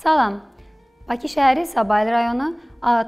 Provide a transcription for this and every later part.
Salam. Bakı şəhəri Sabaylı rayonu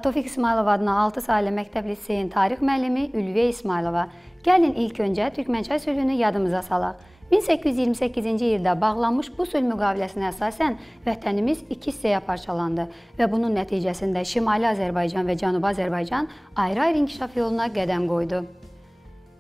Tofiq İsmailov adına 6 saylı məktəb liseyin tarix müəllimi Ülviyə İsmailova. Gəlin ilk öncə Türkmənçay sülhünü yadımıza salaq. 1828-ci ildə bağlanmış bu sülh müqaviləsinə əsasən vətənimiz iki hissəyə parçalandı və bunun nəticəsində Şimali Azərbaycan və Cənubi Azərbaycan ayrı-ayrı inkişaf yoluna qədəm qoydu.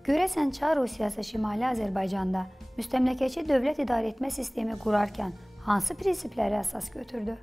Görəsən Çar Rusiyası Şimali Azərbaycanda müstəmləkəçi dövlət idarə etmə sistemi qurarkən hansı prinsipləri əsas götürdü?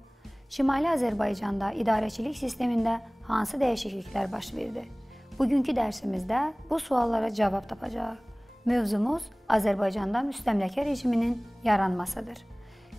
Şimali Azərbaycanda idarəçilik sistemində hansı dəyişikliklər baş verdi? Bugünkü dərsimizdə bu suallara cavab tapacağıq. Mövzumuz Azərbaycanda müstəmləkə rejiminin yaranmasıdır.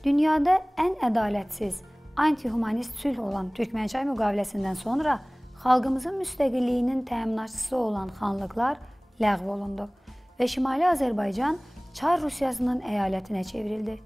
Dünyada ən ədalətsiz, antihumanist sülh olan Türkmənçay müqaviləsindən sonra xalqımızın müstəqilliyinin təminatçısı olan xanlıqlar ləğv olundu və Şimali Azərbaycan Çar Rusiyasının əyalətinə çevrildi.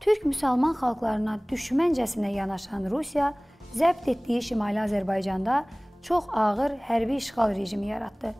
Türk müsəlman xalqlarına düşməncəsinə yanaşan Rusiya zəbt etdiyi Şimali Azərbaycanda çox ağır hərbi işğal rejimi yaratdı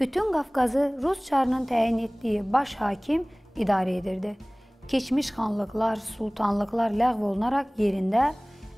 bütün Qafqazı Rus çarının təyin etdiyi baş hakim idarə edirdi. Keçmiş xanlıqlar, sultanlıqlar ləğv olunaraq yerində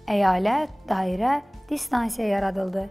əyalət, dairə, distansiya yaradıldı.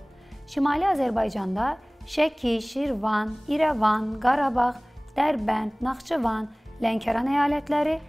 Şimali Azərbaycanda Şəki, Şirvan, İrəvan, Qarabağ, Dərbənd, Naxçıvan, Lənkəran əyalətləri,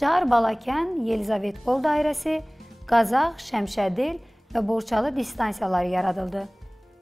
Car Balakən, Yelizavetpol dairəsi, Qazax, Şəmşədil və Borçalı distansiyaları yaradıldı.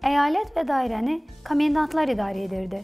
Əyalət və dairəni komendantlar idarə edirdi.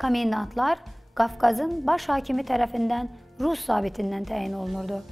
Komendantlar Qafqazın baş hakimi tərəfindən Rus zabitindən təyin olunurdu.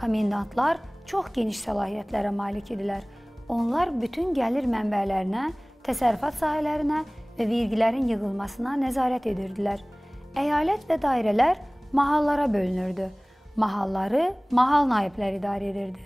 Komendantlar çox geniş səlahiyyətlərə malik idilər. Onlar bütün gəlir mənbələrinə, təsərrüfat sahələrinə və vergilərin yığılmasına nəzarət edirdilər. Əyalət və dairələr mahallara bölünürdü. Mahalları mahal naibləri idarə edirdi.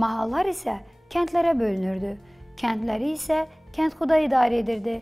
Mahallar isə kəndlərə bölünürdü. Kəndləri isə kəndxuda idarə edirdi.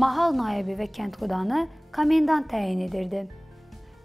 Mahal naibi və kəndxudanı komendant təyin edirdi.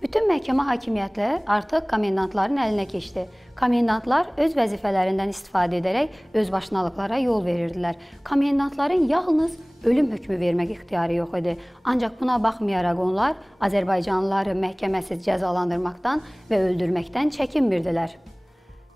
Bütün məhkəmə hakimiyyəti artıq komendantların əlinə keçdi. Komendantlar öz vəzifələrindən istifadə edərək özbaşınalıqlara yol verirdilər. Komendantların yalnız ölüm hökmü vermək ixtiyarı yox idi. Ancaq buna baxmayaraq onlar Azərbaycanlıları məhkəməsiz cəzalandırmaqdan və öldürməkdən çəkinmirdilər.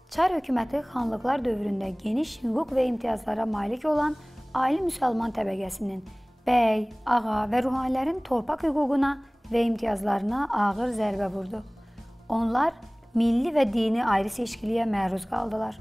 Çar hökuməti xanlıqlar dövründə geniş hüquq və imtiyazlara malik olan ali müsəlman təbəqəsinin bəy, ağa və ruhanilərin torpaq hüququna və imtiyazlarına ağır zərbə vurdu. Onlar milli və dini ayrı seçkiliyə məruz qaldılar.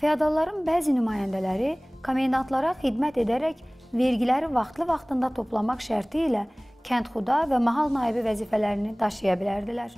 Feodalların bəzi nümayəndələri komendantlara xidmət edərək vergiləri vaxtlı-vaxtında toplamaq şərti ilə kəndxuda və mahal naibi vəzifələrini daşıya bilərdilər.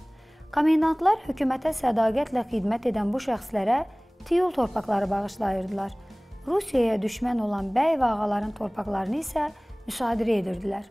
Komendantlar hökumətə sədaqətlə xidmət edən bu şəxslərə tiyul torpaqları bağışlayırdılar Rusiyaya düşmən olan bəy və ağaların torpaqlarını isə müsadirə edirdilər.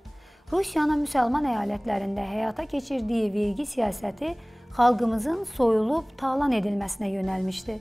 Rusiyanın müsəlman əyalətlərində həyata keçirdiyi vergi siyasəti xalqımızın soyulub talan edilməsinə yönəlmişdi.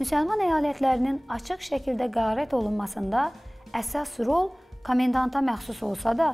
Müsəlman əyalətlərinin açıq şəkildə qarət olunmasında əsas rol komendanta məxsus olsa da,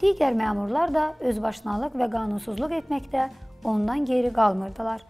digər məmurlar da özbaşınalıq və qanunsuzluq etməkdə ondan geri qalmırdılar.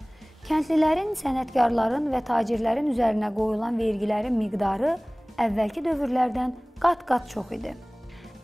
Kəndlilərin, sənətkarların və tacirlərin üzərinə qoyulan vergilərin miqdarı əvvəlki dövrlərdən qat-qat çox idi.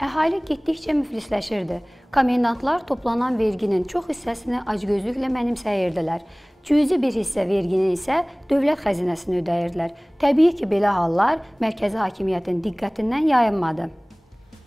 Əhali getdikcə müflisləşirdi. Komendantlar toplanan verginin çox hissəsini acgözlüklə mənimsəyirdilər. Cüzi bir hissə verginin isə dövlət xəzinəsinə ödəyirdilər. Təbii ki, belə hallar mərkəzi hakimiyyətin diqqətindən yayınmadı.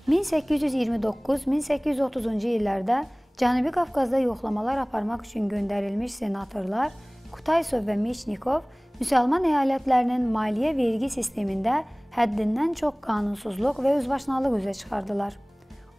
1829-1830-cu illərdə Cənubi Qafqazda yoxlamalar aparmaq üçün göndərilmiş senatorlar Kutaysov və Meçnikov müsəlman əyalətlərinin maliyyə vergi sistemində həddindən çox qanunsuzluq və özbaşınalıq üzə çıxardılar.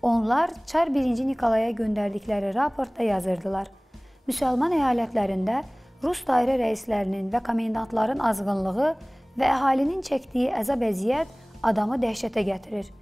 Onlar Çar 1-ci Nikolaya göndərdikləri raportda yazırdılar. Müsəlman əyalətlərində Rus dairə rəislərinin və komendantların azğınlığı və əhalinin çəkdiyi əzab-əziyyət adamı dəhşətə gətirir.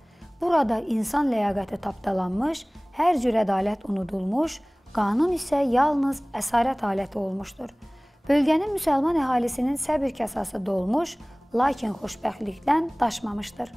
Burada insan ləyaqəti tapdalanmış, hər cür ədalət unudulmuş, qanun isə yalnız əsarət aləti olmuşdur. Bölgənin müsəlman əhalisinin səbir kasası dolmuş, lakin xoşbəxtlikdən daşmamışdır.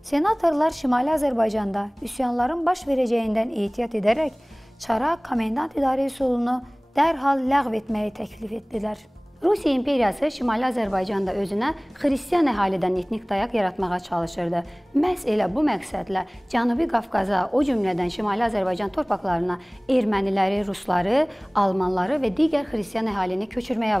Senatorlar Şimali Azərbaycanda üsyanların baş verəcəyindən ehtiyat edərək çara komendant idarə üsulunu dərhal ləğv etməyi təklif etdilər. Rusiya imperiyası Şimali Azərbaycanda özünə xristian əhalidən etnik dayaq yaratmağa çalışırdı. Məhz elə bu məqsədlə Cənubi Qafqaza, o cümlədən Şimali Azərbaycan torpaqlarına erməniləri, rusları, almanları və digər xristian əhalini köçürməyə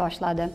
başladı.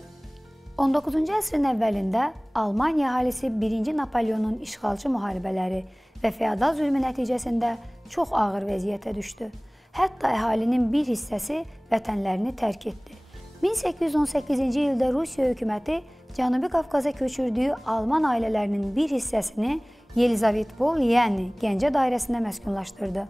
19-cu əsrin əvvəlində Almaniya əhalisi 1-ci Napoleonun işğalçı müharibələri və feodal zülmü nəticəsində çox ağır vəziyyətə düşdü. Hətta əhalinin bir hissəsi vətənlərini tərk etdi. 1818-ci ildə Rusiya hökuməti Cənubi Qafqaza köçürdüyü alman ailələrinin bir hissəsini Yelizavetpol, yəni Gəncə dairəsində məskunlaşdırdı.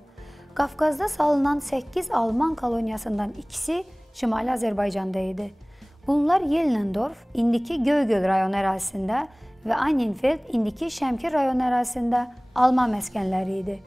Qafqazda salınan 8 alman koloniyasından ikisi Şimali Azərbaycanda idi. Bunlar Yelnendorf, indiki Göygöl rayonu ərazisində və Annenfeld, indiki Şəmkir rayonu ərazisində alman məskənləri idi.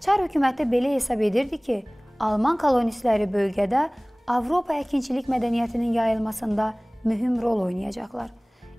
Çar hökuməti belə hesab edirdi ki, alman kolonistləri bölgədə Avropa əkinçilik mədəniyyətinin yayılmasında mühüm rol oynayacaqlar.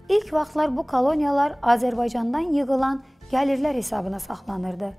İlk vaxtlar bu koloniyalar Azərbaycandan yığılan gəlirlər hesabına saxlanırdı.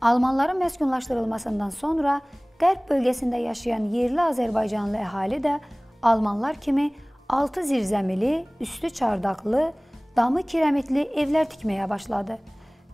Almanların məskunlaşdırılmasından sonra Qərb bölgəsində yaşayan yerli Azərbaycanlı əhali də almanlar kimi altı zirzəmili, üstü çardaqlı, damı kirəmitli evlər tikməyə başladı.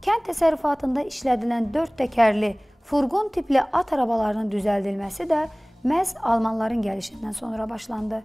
Kənd təsərrüfatında işlədilən 4 təkərli furqon tipli at arabalarının düzəldilməsi də məhz almanların gəlişindən sonra başlandı.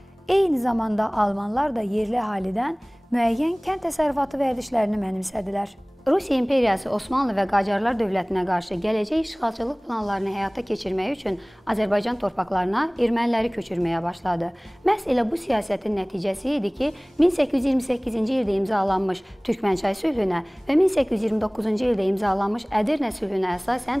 Eyni zamanda almanlar da yerli əhalidən müəyyən kənd təsərrüfatı vərdişlərini mənimsədilər. Rusiya imperiyası Osmanlı və Qacarlar dövlətinə qarşı gələcək işğalçılıq planlarını həyata keçirmək üçün Azərbaycan torpaqlarına erməniləri köçürməyə başladı. Məhz elə bu siyasətin nəticəsi idi ki, 1828-ci ildə imzalanmış Türkmənçay sülhünə və 1829-cu ildə imzalanmış Ədirnə sülhünə əsasən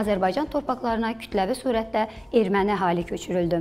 Azərbaycan torpaqlarına kütləvi surətdə erməni əhali köçürüldü.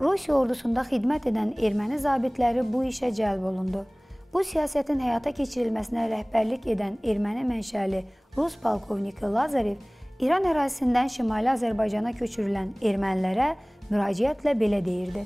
Rusiya ordusunda xidmət edən erməni zabitləri bu işə cəlb olundu. Bu siyasətin həyata keçirilməsinə rəhbərlik edən erməni mənşəli Rus polkovniki Lazarev İran ərazisindən Şimali Azərbaycana köçürülən ermənilərə müraciətlə belə deyirdi.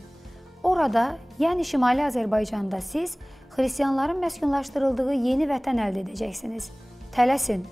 Orada, yəni Şimali Azərbaycanda siz xristianların məskunlaşdırıldığı yeni vətən əldə edəcəksiniz. Tələsin.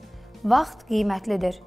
Vaxt qiymətlidir.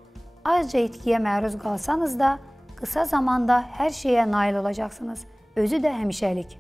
Azca itkiyə məruz qalsanız da, qısa zamanda hər şeyə nail olacaqsınız. Özü də həmişəlik.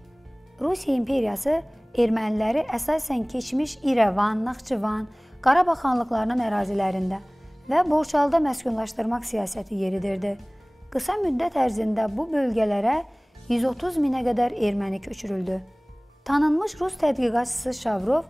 Rusiya imperiyası erməniləri əsasən keçmiş İrəvan, Naxçıvan, Qarabağ xanlıqlarının ərazilərində və Borçalıda məskunlaşdırmaq siyasəti yeridirdi. Qısa müddət ərzində bu bölgələrə 130 minə qədər erməni köçürüldü. Tanınmış rus tədqiqatçısı Şavrov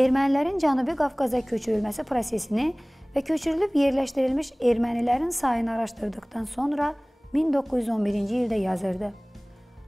ermənilərin Cənubi Qafqaza köçürülməsi prosesini və köçürülüb yerləşdirilmiş ermənilərin sayını araşdırdıqdan sonra 1911-ci ildə yazırdı.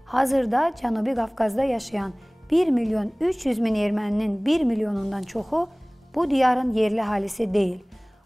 Hazırda Cənubi Qafqazda yaşayan 1 milyon 300 min erməninin 1 milyonundan çoxu bu diyarın yerli əhalisi deyil.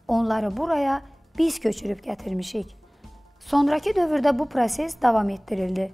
Onları buraya biz köçürüb gətirmişik. Sonrakı dövrdə bu proses davam etdirildi.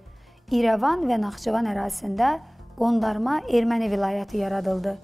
İrəvan və Naxçıvan ərazisində qondarma erməni vilayəti yaradıldı.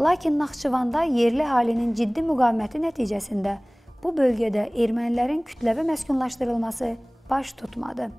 Lakin Naxçıvanda yerli əhalinin ciddi müqaviməti nəticəsində bu bölgədə ermənilərin kütləvi məskunlaşdırılması baş tutmadı.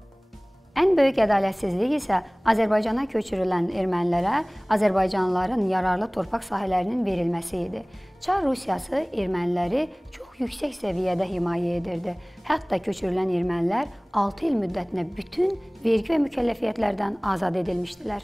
Ən böyük ədalətsizlik isə Azərbaycana köçürülən ermənilərə Azərbaycanlıların yararlı torpaq sahələrinin verilməsi idi. Çar Rusiyası erməniləri çox yüksək səviyyədə himayə edirdi. Hətta köçürülən ermənilər 6 il müddətinə bütün vergi və mükəlləfiyyətlərdən azad edilmişdilər.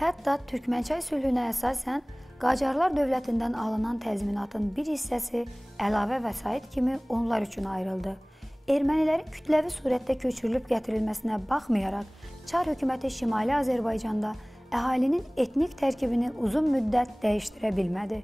Hətta Türkmənçay sülhünə əsasən Qacarlar dövlətindən alınan təzminatın bir hissəsi əlavə vəsait kimi onlar üçün ayrıldı. Ermənilərin kütləvi surətdə köçürülüb gətirilməsinə baxmayaraq, Çar hökuməti Şimali Azərbaycanda əhalinin etnik tərkibini uzun müddət dəyişdirə bilmədi.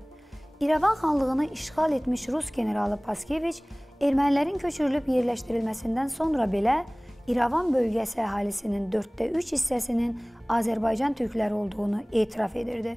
İrəvan xanlığını işğal etmiş Rus generalı Paskeviç ermənilərin köçürülüb yerləşdirilməsindən sonra belə İrəvan bölgəsi əhalisinin 4də 3 hissəsinin Azərbaycan türkləri olduğunu etiraf edirdi.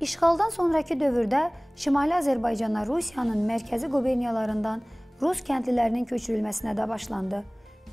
İşğaldan sonrakı dövrdə Şimali Azərbaycana Rusiyanın mərkəzi quberniyalarından Rus kəndlilərinin köçürülməsinə də başlandı.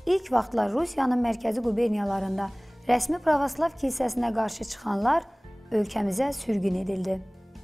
İlk vaxtlar Rusiyanın mərkəzi quberniyalarında rəsmi pravoslav kilsəsinə qarşı çıxanlar ölkəmizə sürgün edildi.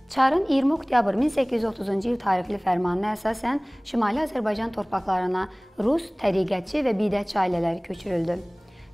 Çarın 20 oktyabr 1830-cu il tarixli fərmanına əsasən Şimali Azərbaycan torpaqlarına rus, təriqətçi və bidətçi ailələri köçürüldü.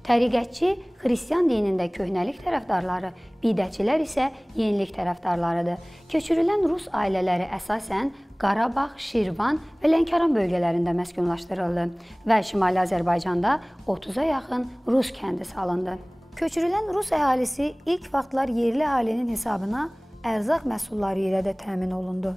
Təriqətçi xristian dinində köhnəlik tərəfdarları, bidətçilər isə yenilik tərəfdarlarıdır. Köçürülən rus ailələri əsasən Qarabağ, Şirvan və Lənkəran bölgələrində məskunlaşdırıldı və Şimali Azərbaycanda 30-a yaxın rus kəndi salındı. Köçürülən rus əhalisi ilk vaxtlar yerli əhalinin hesabına ərzaq məhsulları ilə də təmin olundu.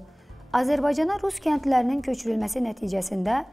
Azərbaycana rus kəndlərinin köçürülməsi nəticəsində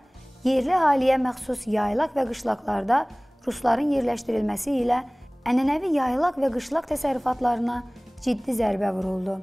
yerli əhaliyə məxsus yaylaq və qışlaqlarda rusların yerləşdirilməsi ilə ənənəvi yaylaq və qışlaq təsərrüfatlarına ciddi zərbə vuruldu.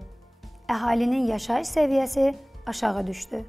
əhalinin yaşayış səviyyəsi aşağı düşdü.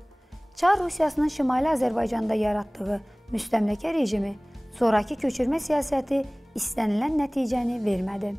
Çar Rusiyasının Şimali Azərbaycanda yaratdığı müstəmləkə rejimi sonrakı köçürmə siyasəti istənilən nəticəni vermədi.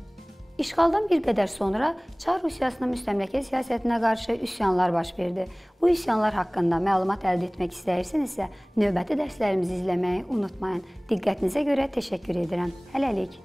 İşğaldan bir qədər sonra Çar Rusiyasının müstəmləkə siyasətinə qarşı üsyanlar baş verdi. Bu üsyanlar haqqında məlumat əldə etmək istəyirsinizsə, növbəti dərslərimizi izləməyi unutmayın. Diqqətinizə görə təşəkkür edirəm. Hələlik.